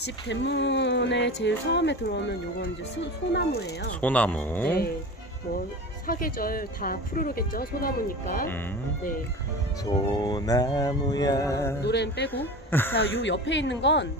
집 대문에 제일 처음에 들어오면 요건 이제 소, 소나무예요. 소나무. 네. 뭐 사계절 다 푸르르겠죠. 소나무니까. 음. 네. 소나무야. 노래는 빼고. 자, 요 옆에 있는 건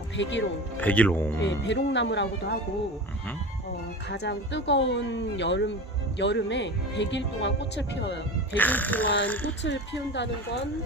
어, 백일홍. 백일홍. 네, 배롱나무라고도 하고 음흠. 어, 가장 뜨거운 여름 여름에 100일 동안 꽃을 피워요. 100일 동안 꽃을 피운다는 건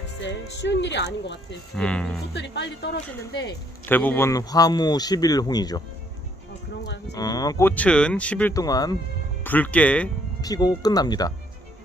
글쎄 쉬운 일이 아닌 것 같아요. 대부분 음. 꽃들이 빨리 떨어지는데 대부분 화무 10일 홍이죠. 어, 그런가요, 선생님? 어, 꽃은 10일 동안 붉게 피고 끝납니다.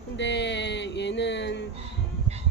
근데 얘는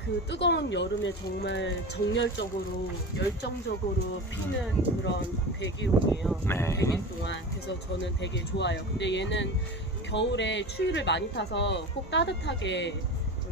그 뜨거운 여름에 정말 정열적으로 열정적으로 피는 그런 백일홍이에요. 네. 100일 동안. 그래서 저는 되게 좋아요. 근데 얘는 겨울에 추위를 많이 타서 꼭 따뜻하게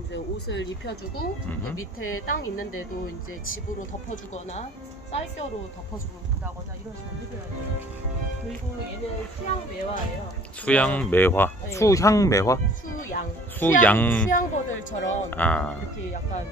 이제 옷을 입혀주고 음흠. 밑에 땅 있는데도 이제 집으로 덮어주거나 쌀겨로 덮어주거나 이런 식으로 해줘야 돼요. 그리고 얘는 수양 매화예요. 수양 매화. 네. 수향 매화. 수양. 수양. 수양버들처럼 아. 이렇게 약간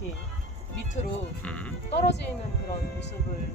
이렇게 밑으로 음. 떨어지는 그런 모습을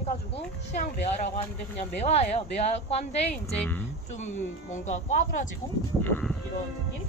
해가지고 수양 매화라고 하는데 그냥 매화예요. 매화과인데 이제 음. 좀 뭔가 꽈부라지고 음. 이런 느낌.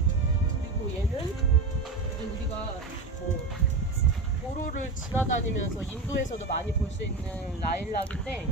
그리고 얘는 이제 우리가 뭐 도로를 지나다니면서 인도에서도 많이 볼 수 있는 라일락인데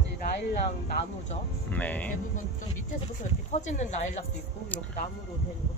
이제 라일락 나무죠. 네. 대부분 좀 밑에서부터 이렇게 퍼지는 라일락도 있고 이렇게 나무로 된 거.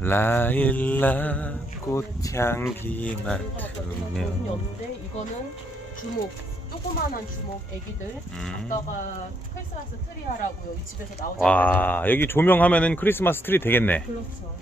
라일락 꽃향기 맡으며. 없는데 이거는 주목 조그만한 주목 애기들 음. 아빠가 크리스마스 트리 하라고 여기 집에서 나오자마자 와 여기 조명하면은 크리스마스 트리 되겠네. 그렇죠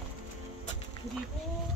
그리고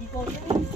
이거는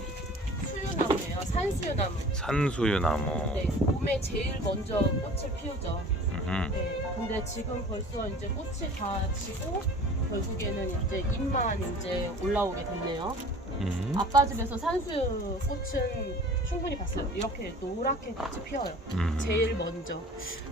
수유나무예요 산수유나무 산수유나무. 네 봄에 제일 먼저 꽃을 피우죠 음. 네 근데 지금 벌써 이제 꽃이 다 지고 결국에는 이제 잎만 이제 올라오게 됐네요 음. 아빠 집에서 산수유 꽃은 충분히 봤어요. 이렇게 노랗게 꽃이 피어요. 음. 제일 먼저.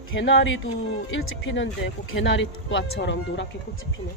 개나리도 일찍 피는데 꼭 개나리과처럼 노랗게 꽃이 피네.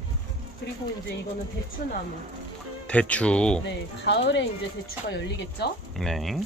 그리고 이제 이거는 대추나무. 대추. 네, 가을에 이제 대추가 열리겠죠? 네.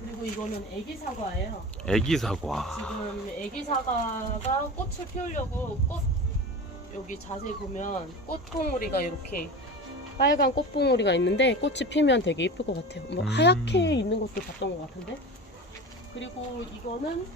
그리고 이거는 애기 사과예요. 애기 사과. 지금 애기 사과가 꽃을 피우려고 꽃 여기 자세히 보면 꽃봉오리가 이렇게 빨간 꽃봉오리가 있는데 꽃이 피면 되게 예쁠 것 같아요. 뭐 음. 하얗게 있는 것도 봤던 것 같은데. 그리고 이거는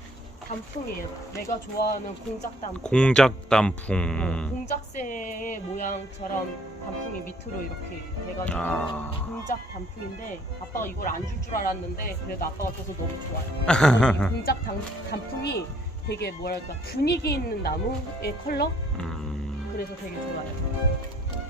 단풍이에요. 내가 좋아하는 공작 단풍. 공작 어, 단풍. 공작새 모양처럼 단풍이 밑으로 이렇게 돼가지고 아. 공작 단풍인데 아빠가 이걸 안 줄 줄 알았는데 그래도 아빠가 줘서 너무 좋아요. 이 공작 단, 단풍이 되게 뭐랄까 분위기 있는 나무의 컬러? 음. 그래서 되게 좋아요.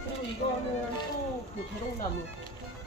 그리고 이거는 또그 대롱나무.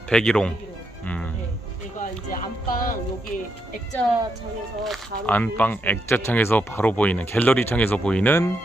백일홍. 대기로. 음. 네, 얘가 이제 안방 여기 액자창에서 바로 안방 보일 수 있게 액자창에서 바로 보이는 갤러리 창에서 보이는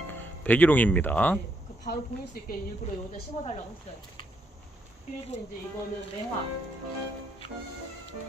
백일홍입니다. 네, 그 바로 보일 수 있게 일부러 여기다 심어달라고 했어요. 그리고 이제 이거는 매화.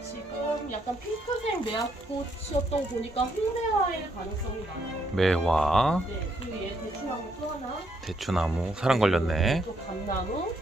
지금 약간 핑크색 매화꽃이었던 거 보니까 홍매화일 가능성이 많아요. 매화, 네, 그리고 얘 대추나무 또 하나. 대추나무, 사랑 걸렸네. 또 감나무.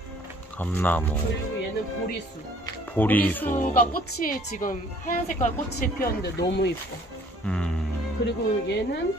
감나무, 그리고 얘는 보리수. 보리수. 보리수가 꽃이 지금 하얀 색깔 꽃이 피었는데 너무 이뻐. 음. 그리고 얘는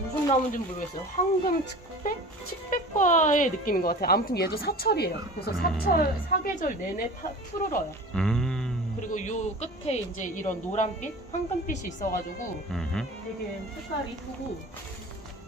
무슨 나무인지 모르겠어요. 황금 측백? 측백과의 느낌인 것 같아요. 아무튼 얘도 사철이에요. 그래서 음. 사철 사계절 내내 파, 푸르러요. 음. 그리고 요 끝에 이제 이런 노란빛, 황금빛이 있어가지고 음흠. 되게 색깔이 이쁘고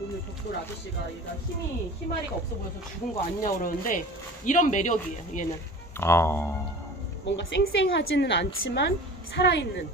오늘 덕돌 아저씨가 얘가 힘이 희마리가 없어 보여서 죽은 거 아니냐 그러는데 이런 매력이에요. 얘는 아. 뭔가 쌩쌩하지는 않지만 살아있는.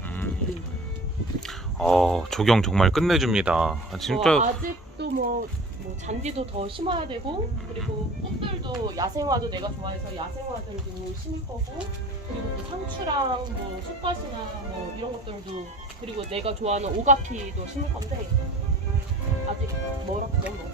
음. 음. 어, 조경 정말 끝내줍니다. 아, 진짜 어, 아직 도 뭐, 뭐 잔디도 더 심어야 되고 그리고 꽃들도 야생화도 내가 좋아해서 야생화들도 심을 거고 그리고 또 상추랑 뭐 쑥갓이나 뭐 이런 것들도 그리고 내가 좋아하는 오가피도 심을 건데 아직 멀었죠 뭐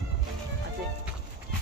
아직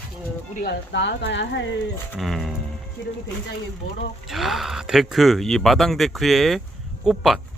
그 우리가 나아가야 할 음. 길은 굉장히 멀었고 아, 데크, 이 마당 데크의 꽃밭.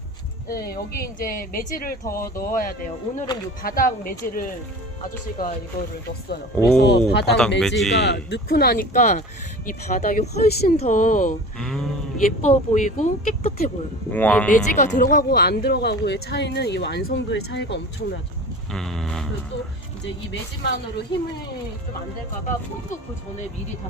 네, 여기 이제 매질을 더 넣어야 돼요. 오늘은 요 바닥 매질을 아저씨가 이거를 넣었어요. 그래서 오, 바닥, 바닥 매지가 매지. 넣고 나니까 이 바닥이 훨씬 더 음. 예뻐 보이고 깨끗해 보여요. 우와. 이 매지가 들어가고 안 들어가고의 차이는 이 완성도의 차이가 엄청나죠. 음. 그리고 또 이제 이 매지만으로 힘이 좀 안 될까봐 폼도 그 전에 미리 다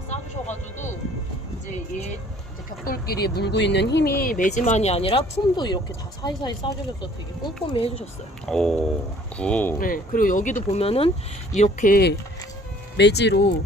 싸주셔가지고 이제 얘 이제 벽돌끼리 물고 있는 힘이 매지만이 아니라 폼도 이렇게 다 사이사이 싸주셔서 되게 꼼꼼히 해주셨어요. 오, 굿. 네, 그리고 여기도 보면은 이렇게 매지로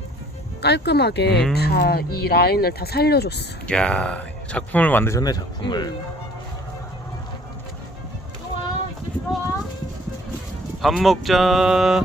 깔끔하게 음. 다 이 라인을 다 살려줬어. 야, 작품을 만드셨네, 작품을. 음. 들어와, 이제 들어와. 밥 먹자.